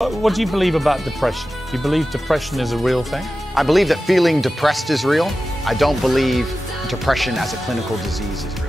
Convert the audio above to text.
What do you believe about depression? Do you believe depression is a real thing? I believe that feeling depressed is real. I don't believe depression as a clinical disease is real.